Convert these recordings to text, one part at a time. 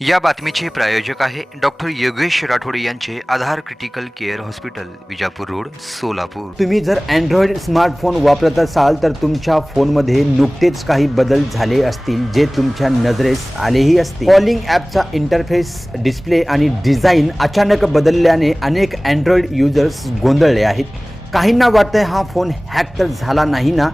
या बातमीचे प्रायोजक आहे डॉक्टर योगेश राठोड यांचे Aadhar critical care hospital Vijapur road Solapur. तुम्ही जर अँड्रॉइड स्मार्टफोन वापरत असाल तर तुमच्या फोनमध्ये नुकतेच काही बदल झाले असतील जे तुमच्या नजरेस आलेही असतील. कॉलिंग ॲपचा इंटरफेस डिस्प्ले आणि डिझाईन अचानक बदलल्याने अनेक अँड्रॉइड युजर्स गोंधळले आहेत. काहींना वाटतंय हा फोन हॅक तर झाला नाही ना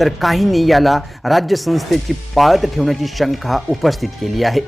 तर काहींनी याला राज्य संस्थेची पाळत ठेवण्याची शंका उपस्थित केली आहे.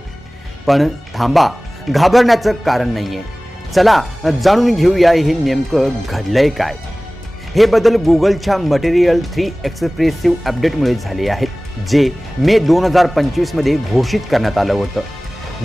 पण थांबा घाबरण्याचं कारण नाही आहे चला जाणून घेऊया हे नेमकं घडलंय काय. हे बदल गुगलच्या मटेरियल थ्री एक्सप्रेसिव्ह अपडेटमुळे झाले आहेत जे मे दोन हजार पंचवीसमध्ये घोषित करण्यात आलं होतं.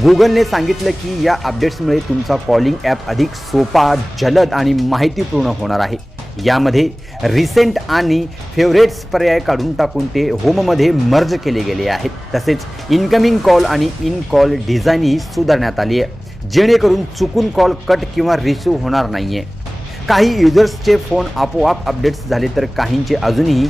गुगलने सांगितलं की या अपडेट्समुळे तुमचा कॉलिंग ॲप अधिक सोपा जलद आणि माहितीपूर्ण होणार आहे. यामध्ये रिसेंट आणि फेवरेट्स पर्याय काढून टाकून ते होममध्ये मर्ज केले गेले आहेत. तसेच इनकमिंग कॉल आणि इन कॉल डिझाईनही सुधारण्यात आली आहे. जेणेकरून चुकून कॉल कट किंवा रिसिव्ह होणार नाही आहे काही युजर्सचे फोन आपोआप अपडेट्स झाले तर काहींचे अजूनही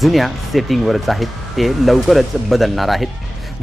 जुन्या सेटिंगवरच आहेत. ते लवकरच बदलणार आहेत.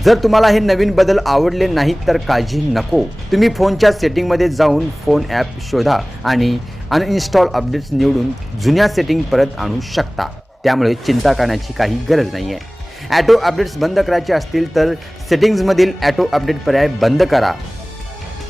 जर तुम्हाला हे नवीन बदल आवडले नाहीत तर काळजी नको. तुम्ही फोनच्या सेटिंगमध्ये जाऊन फोन ॲप शोधा आणि अनइन्स्टॉल अपडेट्स निवडून जुन्या सेटिंग परत आणू शकता. त्यामुळे चिंता करण्याची काही गरज नाही आहे ॲटो अपडेट्स बंद करायचे असतील तर सेटिंग्जमधील ॲटो अपडेट पर्याय बंद करा.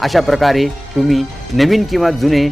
अशा प्रकारे तुम्ही नवीन किंवा जुने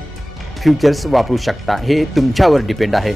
फ्युचर्स वापरू शकता. हे तुमच्यावर डिपेंड आहे.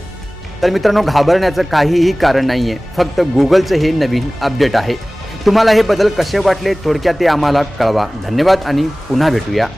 तर मित्रांनो घाबरण्याचं काहीही कारण नाही आहे फक्त गुगलचं हे नवीन अपडेट आहे. तुम्हाला हे बदल कसे वाटले थोडक्यात ते आम्हाला कळवा. धन्यवाद आणि पुन्हा भेटूया.